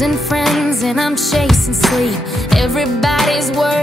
Losing friends and I'm chasing sleep. Everybody's worried